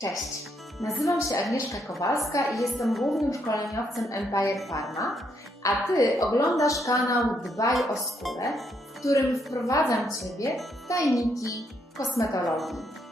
Cześć, nazywam się Agnieszka Kowalska i jestem głównym szkoleniowcem Empire Pharma, a Ty oglądasz kanał Dbaj o skórę, w którym wprowadzam Ciebie w tajniki kosmetologii.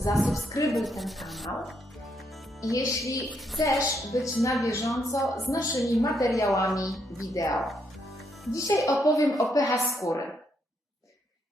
Zasubskrybuj ten kanał, jeśli chcesz być na bieżąco z naszymi materiałami wideo. Dzisiaj opowiem o pH skóry.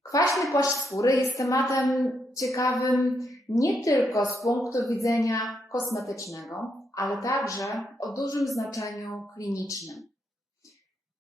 Kwaśny płaszcz skóry jest tematem ciekawym nie tylko z punktu widzenia kosmetycznego, ale także o dużym znaczeniu klinicznym.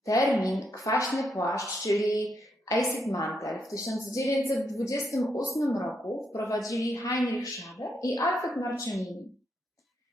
Termin kwaśny płaszcz, czyli Acid Mantel w 1928 roku wprowadzili Heinrich Schade i Alfred Marcionini.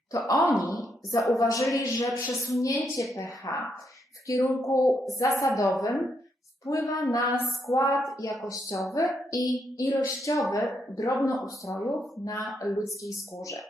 To oni zauważyli, że przesunięcie pH w kierunku zasadowym wpływa na skład jakościowy i ilościowy drobnoustrojów na ludzkiej skórze.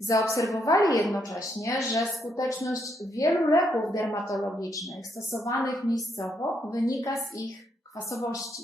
Zaobserwowali jednocześnie, że skuteczność wielu leków dermatologicznych stosowanych miejscowo wynika z ich kwasowości.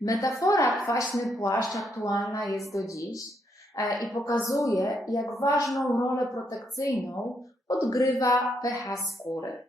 Metafora kwaśny płaszcz aktualna jest do dziś e, i pokazuje, jak ważną rolę protekcyjną odgrywa pH skóry.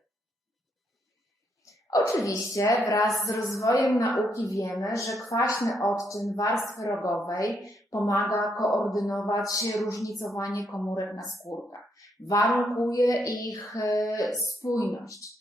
Oczywiście wraz z rozwojem nauki wiemy, że kwaśny odczyn warstwy rogowej pomaga koordynować różnicowanie komórek na skórkach, warunkuje ich e, spójność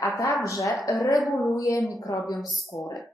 a także reguluje mikrobiom skóry.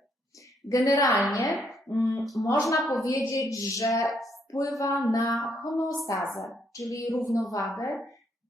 Generalnie mm, można powiedzieć, że wpływa na homeostazę, czyli równowagę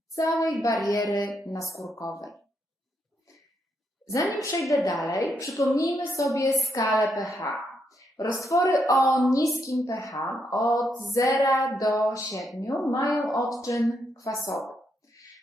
całej bariery naskórkowej. Zanim przejdę dalej, przypomnijmy sobie skalę pH. Roztwory o niskim pH od 0 do 7 mają odczyn kwasowy.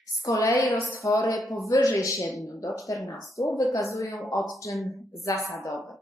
Z kolei roztwory powyżej 7 do 14 wykazują odczyn zasadowy.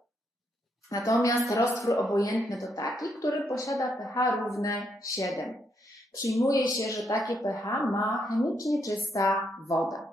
Natomiast roztwór obojętny to taki, który posiada pH równe 7. Przyjmuje się, że takie pH ma chemicznie czysta woda.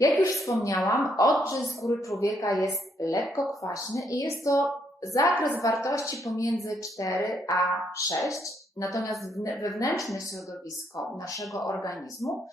Jak już wspomniałam, odczyn skóry człowieka jest lekko kwaśny i jest to zakres wartości pomiędzy 4 a 6, Natomiast wewnętrzne środowisko naszego organizmu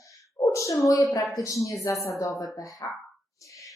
utrzymuje praktycznie zasadowe pH.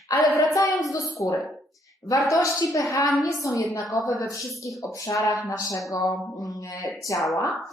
Ale wracając do skóry. Wartości pH nie są jednakowe we wszystkich obszarach naszego mm, ciała.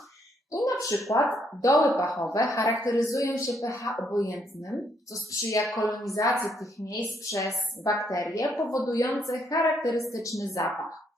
I na przykład doły pachowe charakteryzują się pH obojętnym, co sprzyja kolonizacji tych miejsc przez bakterie, powodujące charakterystyczny zapach.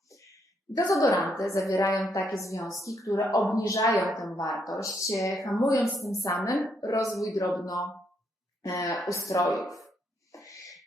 Dezodoranty zawierają takie związki, które obniżają tę wartość, e, hamując tym samym rozwój drobnoustrojów.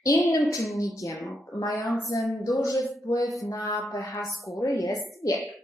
Innym czynnikiem mającym duży wpływ na pH skóry jest wiek.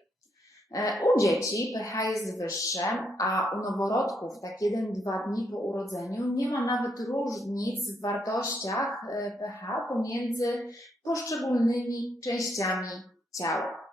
E, u dzieci pH jest wyższe, a u noworodków, tak 1-2 dni po urodzeniu, nie ma nawet różnic w wartościach e, pH pomiędzy poszczególnymi częściami ciała.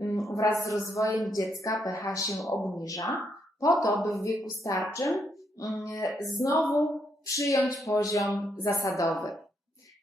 Mm, wraz z rozwojem dziecka pH się obniża, po to, by w wieku starczym mm, znowu przyjąć poziom zasadowy.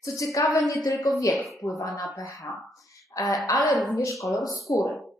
Co ciekawe, nie tylko wiek wpływa na pH, e, ale również kolor skóry.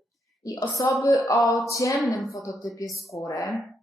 I osoby o ciemnym fototypie skóry,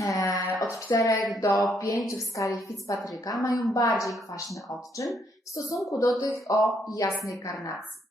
e, od 4 do 5 w skali Fitzpatricka, mają bardziej kwaśny odczyn w stosunku do tych o jasnej karnacji.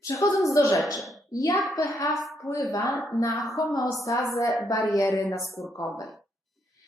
Przechodząc do rzeczy, jak pH wpływa na homeostazę bariery naskórkowej?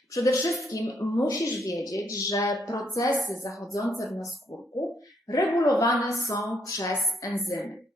Przede wszystkim musisz wiedzieć, że procesy zachodzące w naskórku regulowane są przez enzymy,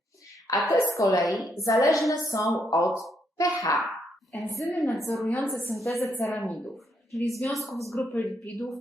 a te z kolei zależne są od pH. Enzymy nadzorujące syntezę ceramidów, czyli związków z grupy lipidów,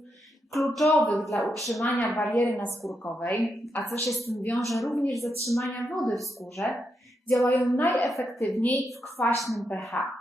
kluczowych dla utrzymania bariery naskórkowej, a co się z tym wiąże również zatrzymania wody w skórze, działają najefektywniej w kwaśnym pH.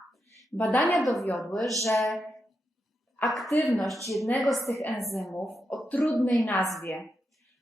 Badania dowiodły, że aktywność jednego z tych enzymów o trudnej nazwie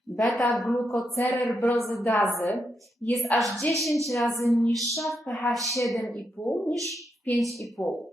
beta-glukocererbrozydazy jest aż 10 razy niższa w pH 7,5 niż w 5,5.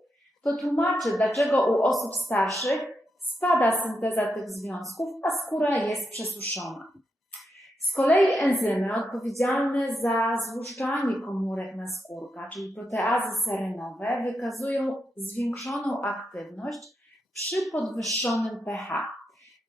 To tłumaczy, dlaczego u osób starszych spada synteza tych związków, a skóra jest przesuszona. Z kolei enzymy odpowiedzialne za złuszczanie komórek naskórka, czyli proteazy serynowe, wykazują zwiększoną aktywność przy podwyższonym pH.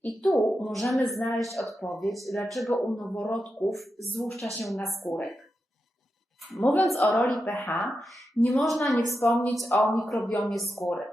I tu możemy znaleźć odpowiedź, dlaczego u noworodków złuszcza się naskórek. Mówiąc o roli pH, nie można nie wspomnieć o mikrobiomie skóry.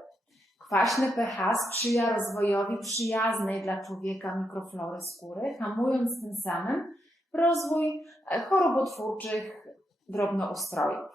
Kwaśne pH sprzyja rozwojowi przyjaznej dla człowieka mikroflory skóry, hamując tym samym rozwój chorobotwórczych drobnoustrojów.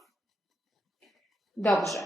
Dobrze.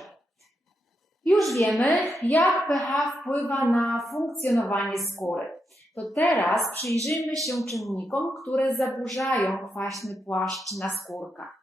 Już wiemy, jak pH wpływa na funkcjonowanie skóry. To teraz przyjrzyjmy się czynnikom, które zaburzają kwaśny płaszcz naskórka.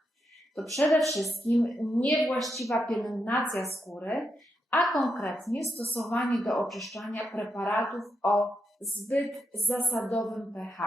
To przede wszystkim niewłaściwa pielęgnacja skóry, a konkretnie stosowanie do oczyszczania preparatów o zbyt zasadowym pH,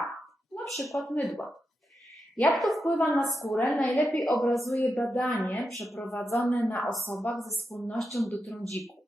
na przykład mydła. Jak to wpływa na skórę, najlepiej obrazuje badanie przeprowadzone na osobach ze skłonnością do trądziku.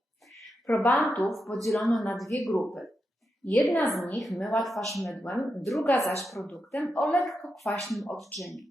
Probantów podzielono na dwie grupy. Jedna z nich myła twarz mydłem, druga zaś produktem o lekko kwaśnym odczynie.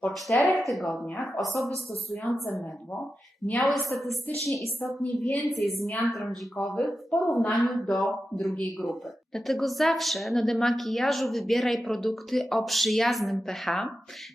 Po czterech tygodniach osoby stosujące mydło miały statystycznie istotnie więcej zmian trądzikowych w porównaniu do drugiej grupy. Dlatego zawsze na demakijażu wybieraj produkty o przyjaznym pH.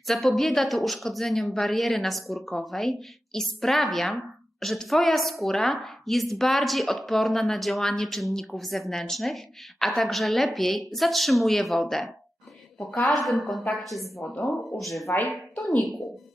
Zapobiega to uszkodzeniom bariery naskórkowej i sprawia, że Twoja skóra jest bardziej odporna na działanie czynników zewnętrznych, a także lepiej zatrzymuje wodę. Po każdym kontakcie z wodą używaj toniku.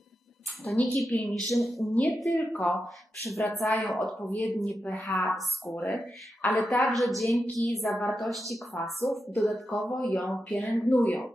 Toniki Pilmiszyn nie tylko przywracają odpowiednie pH skóry, ale także dzięki zawartości kwasów dodatkowo ją pielęgnują.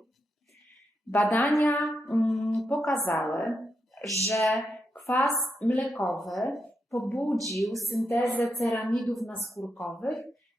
Badania mm, pokazały, że kwas mlekowy pobudził syntezę ceramidów naskórkowych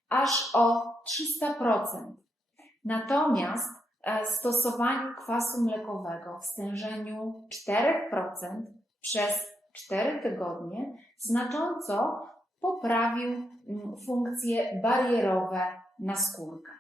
aż o 300%. Natomiast e, stosowanie kwasu mlekowego w stężeniu 4% przez 4 tygodnie znacząco poprawił funkcje barierowe naskórka.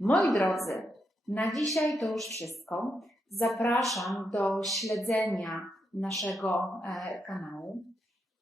Moi drodzy, na dzisiaj to już wszystko. Zapraszam do śledzenia naszego e, kanału.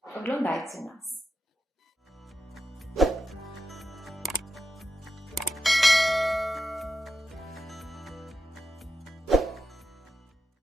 Oglądajcie nas.